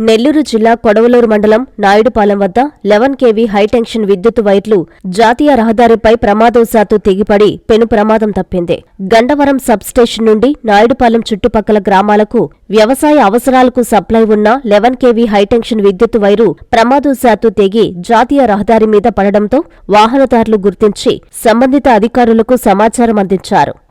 నెల్లూరు జిల్లా కొడవలూరు మండలం నాయుడుపాలెం వద్ద లెవెన్ కేవీ హైటెన్షన్ విద్యుత్ వైర్లు జాతీయ రహదారిపై ప్రమాదవశాత్తు తెగిపడి పెను ప్రమాదం తప్పింది. గండవరం సబ్స్టేషన్ నుండి నాయుడుపాలెం చుట్టుపక్కల గ్రామాలకు వ్యవసాయ అవసరాలకు సప్లై ఉన్న లెవెన్ కేవీ హైటెన్షన్ విద్యుత్ వైరు ప్రమాదవశాత్తు తెగి జాతీయ రహదారి మీద పడడంతో వాహనదారులు గుర్తించి సంబంధిత అధికారులకు సమాచారం అందించారు.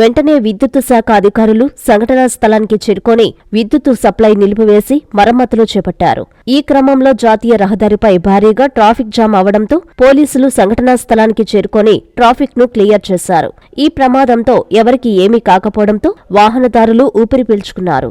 వెంటనే విద్యుత్ శాఖ అధికారులు సంఘటనా స్థలానికి చేరుకొని విద్యుత్ సప్లై నిలిపివేసి మరమ్మతులు చేపట్టారు. ఈ క్రమంలో జాతీయ రహదారిపై భారీగా ట్రాఫిక్ జామ్ అవడంతో పోలీసులు సంఘటనా స్థలానికి చేరుకొని ట్రాఫిక్ను క్లియర్ చేశారు. ఈ ప్రమాదంతో ఎవరికి ఏమీ కాకపోవడంతో వాహనదారులు ఊపిరి పీల్చుకున్నారు.